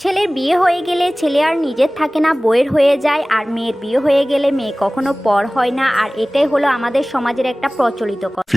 ছেলের বিয়ে হয়ে গেলে ছেলে আর নিজের থাকে না বইয়ের হয়ে যায় আর মেয়ের বিয়ে হয়ে গেলে মেয়ে কখনো পর হয় না আর এটাই হলো আমাদের সমাজের একটা প্রচলিত কথা।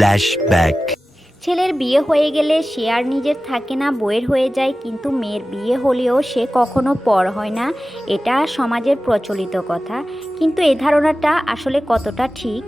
ছেলের বিয়ে হয়ে গেলে সে আর নিজের থাকে না বইয়ের হয়ে যায় কিন্তু মেয়ের বিয়ে হলেও সে কখনো পর হয় না এটা সমাজের প্রচলিত কথা। কিন্তু এই ধারণাটা আসলে কতটা ঠিক?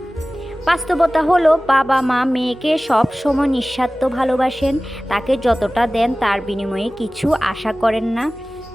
বাস্তবতা হলো বাবা মা মেয়েকে সব সময় নিঃস্বার্থ ভালোবাসেন তাকে যতটা দেন তার বিনিময়ে কিছু আশা করেন না।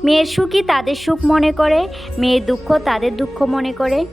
মেয়ের সুখই তাদের সুখ মনে করে, মেয়ের দুঃখ তাদের দুঃখ মনে করে।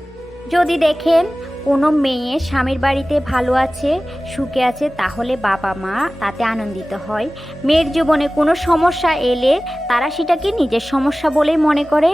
যদি দেখেন কোনো মেয়ে স্বামীর বাড়িতে ভালো আছে, সুখে আছে, তাহলে বাবা মা তাতে আনন্দিত হয়। মেয়ের জীবনে কোনো সমস্যা এলে তারা সেটাকে নিজের সমস্যা বলেই মনে করে।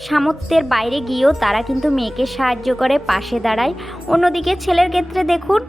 সামর্থ্যের বাইরে গিয়েও তারা কিন্তু মেয়েকে সাহায্য করে, পাশে দাঁড়ায়। অন্যদিকে ছেলের ক্ষেত্রে দেখুন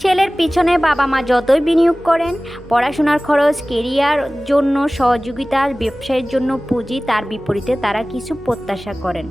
ছেলের পিছনে বাবা মা যতই বিনিয়োগ করেন, পড়াশোনার খরচ, কেরিয়ার জন্য সহযোগিতা, ব্যবসায়ের জন্য পুঁজি, তার বিপরীতে তারা কিছু প্রত্যাশা করেন।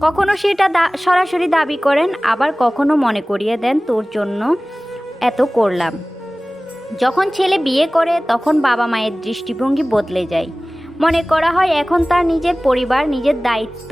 কখনো সেটা সরাসরি দাবি করেন, আবার কখনো মনে করিয়ে দেন, তোর জন্য এত করলাম। যখন ছেলে বিয়ে করে, তখন বাবা মায়ের দৃষ্টিভঙ্গি বদলে যায়। মনে করা হয় এখন তার নিজের পরিবার, নিজের দায়িত্ব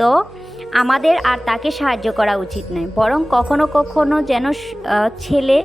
আমাদের আর তাকে সাহায্য করা উচিত নয়। বরং কখনো কখনো যেন ছেলে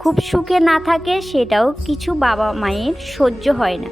খুব সুখে না থাকে সেটাও কিছু বাবা মায়ের সহ্য হয় না।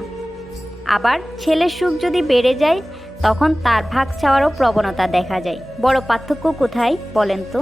আবার ছেলের সুখ যদি বেড়ে যায়, তখন তার ভাগ চাওয়ারও প্রবণতা দেখা যায়। বড় পার্থক্য কোথায় বলেন তো?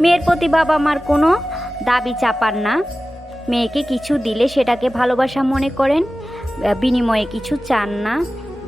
মেয়ের প্রতি বাবা মার কোনো দাবি চাপান না। মেয়েকে কিছু দিলে সেটাকে ভালোবাসা মনে করেন বিনিময়ে কিছু চান না।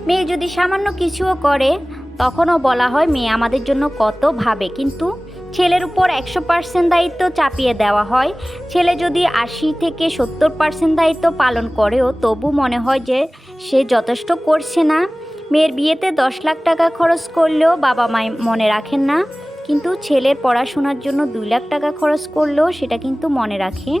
মেয়ে যদি সামান্য কিছুও করে, তখনও বলা হয় মেয়ে আমাদের জন্য কত ভাবে। কিন্তু ছেলের উপর একশো পার্সেন্ট দায়িত্ব চাপিয়ে দেওয়া হয়। ছেলে যদি আশি থেকে সত্তর পার্সেন্ট দায়িত্ব পালন করেও, তবু মনে হয় যে সে যথেষ্ট করছে না। মেয়ের বিয়েতে দশ লাখ টাকা খরচ করলেও বাবা মাই মনে রাখেন না। কিন্তু ছেলের পড়াশোনার জন্য দুই লাখ টাকা খরচ করলেও সেটা কিন্তু মনে রাখে।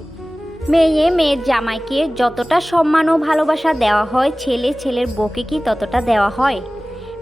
মেয়ে মেয়ের জামাইকে যতটা সম্মান ও ভালোবাসা দেওয়া হয়, ছেলে ছেলের বউকে কি ততটা দেওয়া হয়?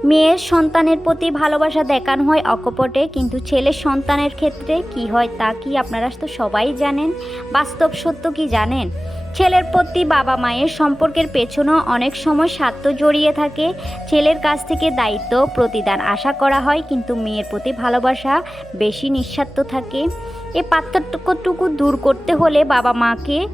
মেয়ের সন্তানের প্রতি ভালোবাসা দেখানো হয় অকপটে, কিন্তু ছেলের সন্তানের ক্ষেত্রে কি হয় তা কি আপনারা তো সবাই জানেন? বাস্তব সত্য কি জানেন? ছেলের প্রতি বাবা মায়ের সম্পর্কের পেছনেও অনেক সময় স্বার্থ জড়িয়ে থাকে। ছেলের কাছ থেকে দায়িত্ব, প্রতিদান আশা করা হয়, কিন্তু মেয়ের প্রতি ভালোবাসা বেশি নিঃস্বার্থ থাকে। এ পার্থক্যটুকু দূর করতে হলে বাবা মাকে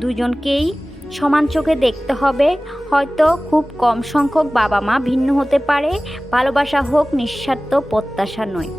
দুজনকেই সমান চোখে দেখতে হবে। হয়তো খুব কম সংখ্যক বাবা মা ভিন্ন হতে পারে। ভালোবাসা হোক, নিঃস্বার্থ, প্রত্যাশা নয়।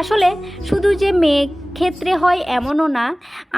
আসলে শুধু যে মেয়ে ক্ষেত্রে হয় এমনও না।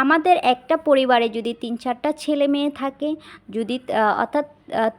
আমাদের একটা পরিবারে যদি তিন চারটা ছেলে মেয়ে থাকে, যদি অর্থাৎ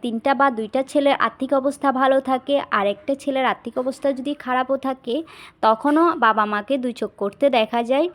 তিনটা বা দুইটা ছেলের আর্থিক অবস্থা ভালো থাকে আর একটা ছেলের আর্থিক অবস্থা যদি খারাপও থাকে, তখনও বাবা মাকে দুই চোখ করতে দেখা যায়।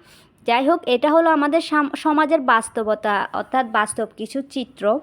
যাই হোক এটা হলো আমাদের সাম- সমাজের বাস্তবতা, অর্থাৎ বাস্তব কিছু চিত্র।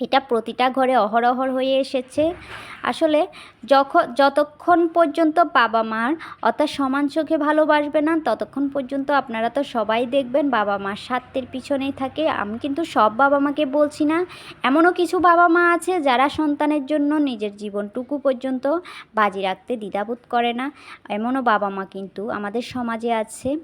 এটা প্রতিটা ঘরে অহরহর হয়ে এসেছে। আসলে যখন যতক্ষণ পর্যন্ত বাবা মার অর্থাৎ সমান চোখে ভালোবাসবে না, ততক্ষণ পর্যন্ত আপনারা তো সবাই দেখবেন বাবা মার স্বার্থের পিছনেই থাকে। আমি কিন্তু সব বাবা মাকে বলছি না। এমনও কিছু বাবা মা আছে যারা সন্তানের জন্য নিজের জীবনটুকু পর্যন্ত বাজি রাখতে দ্বিধাবোধ করে না। এমনও বাবা মা কিন্তু আমাদের সমাজে আছে।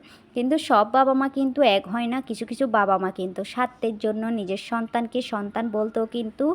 কিন্তু সব বাবা মা কিন্তু এক হয় না, কিছু কিছু বাবা মা কিন্তু স্বার্থের জন্য নিজের সন্তানকে সন্তান বলতেও কিন্তু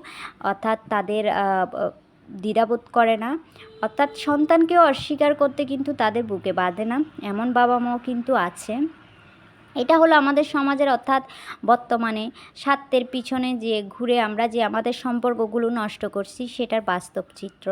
অর্থাৎ তাদের দ্বিধাবোধ করে না। অর্থাৎ সন্তানকেও অস্বীকার করতে কিন্তু তাদের বুকে বাঁধে না। এমন বাবা মাও কিন্তু আছে। এটা হলো আমাদের সমাজের অর্থাৎ বর্তমানে স্বার্থের পিছনে যে ঘুরে আমরা যে আমাদের সম্পর্কগুলো নষ্ট করছি সেটার বাস্তব চিত্র।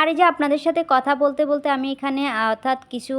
আর এই যে আপনাদের সাথে কথা বলতে বলতে আমি এখানে, অর্থাৎ কিছু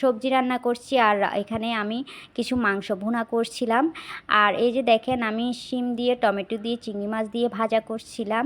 সবজি রান্না করছি আর এখানে আমি কিছু মাংস ভুনা করছিলাম। আর এই যে দেখেন আমি শিম দিয়ে, টমেটো দিয়ে, চিংড়ি মাছ দিয়ে ভাজা করছিলাম।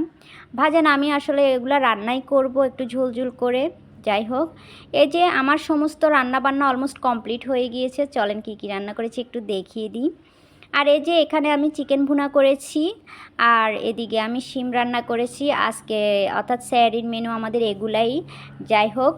ভাজা আমি আসলে এগুলো রান্নাই করব একটু ঝোলঝুল করে। যাই হোক, এই যে আমার সমস্ত রান্নাবান্না অলমোস্ট কমপ্লিট হয়ে গিয়েছে, চলেন কি কি রান্না করেছি একটু দেখিয়ে দিই। আর এই যে এখানে আমি চিকেন ভুনা করেছি, আর এদিকে আমি শিম রান্না করেছি, আজকে অর্থাৎ স্যারির মেনু আমাদের এগুলাই। যাই হোক,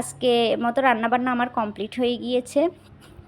আজকে মতো রান্নাবান্না আমার কমপ্লিট হয়ে গিয়েছে।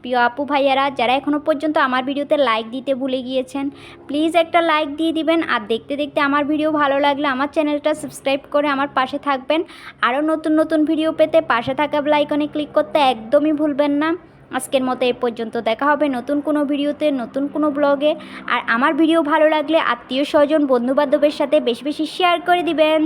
প্রিয় আপু ভাইয়ারা, যারা এখনও পর্যন্ত আমার ভিডিওতে লাইক দিতে ভুলে গিয়েছেন প্লিজ একটা লাইক দিয়ে দিবেন। আর দেখতে দেখতে আমার ভিডিও ভালো লাগলে আমার চ্যানেলটা সাবস্ক্রাইব করে আমার পাশে থাকবেন। আরও নতুন নতুন ভিডিও পেতে পাশে থাকা লাইকনে ক্লিক করতে একদমই ভুলবেন না। আজকের মতো এ পর্যন্ত দেখা হবে নতুন কোনো ভিডিওতে, নতুন কোনো ব্লগে আর আমার ভিডিও ভালো লাগলে আত্মীয় স্বজন, বন্ধুবান্ধবের সাথে বেশি বেশি শেয়ার করে দিবেন।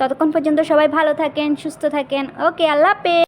ততক্ষণ পর্যন্ত সবাই ভালো থাকেন, সুস্থ থাকেন। ওকে আল্লাহ হাফেজ।